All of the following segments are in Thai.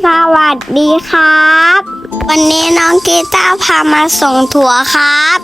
สวัสดีครับ วันนี้น้องกีตาร์พามาส่งถั่วครับ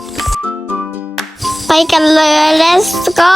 ไปกันเลย let's go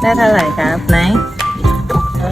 ได้เท่าไหร่ครับ ไหนเอ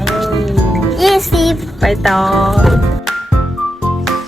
อ20ไปต่อ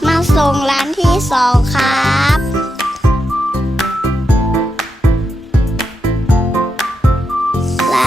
มาส่งร้านที่สองครับ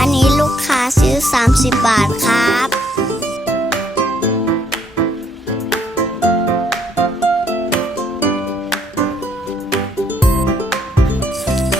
ร้านนี้ลูกค้าซื้อ 30 บาทครับ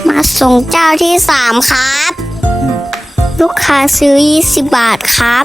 มาส่งเจ้าที่สามครับ ลูกค้าซื้อ 20 บาทครับ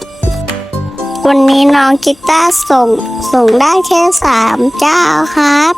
วันนี้น้องกีตาร์ส่งส่งได้แค่สามเจ้าครับ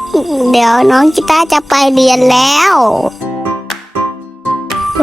เดี๋ยวน้องกีตาร์จะไปเรียนแล้ว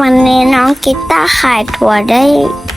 วันนี้น้องกีตาขายถั่วได้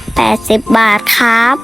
80 บาทครับ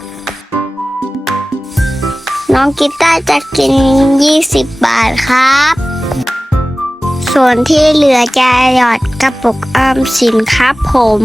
น้องกีตาจะกิน 20 บาทครับ ส่วนที่เหลือจะหยอดกระปุกออมสินครับผม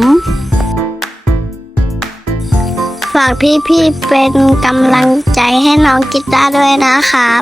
ฝากพี่ๆเป็นกำลังใจให้น้องกีตาด้วยนะครับ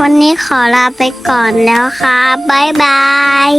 วันนี้ขอลาไปก่อนแล้วครับบ๊ายบาย